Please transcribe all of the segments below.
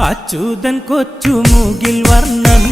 അച്യൂതൻ കൊച്ചു മുകിൽ വർണം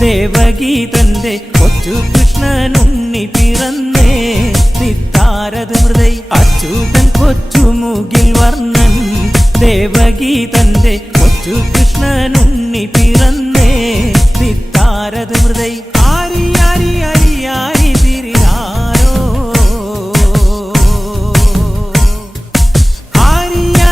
ദേവഗീതന്റെ കൊച്ചു കൃഷ്ണനുണ്ണി പിറന്നേ. നിത്താരത് ഹൃദയ അച്യൂതൻ കൊച്ചു മുകിൽ വർണൻ ദേവഗീതന്റെ കൊച്ചു കൃഷ്ണനുണ്ണി പിറന്നേ. നിത്താരത് മൃദൈ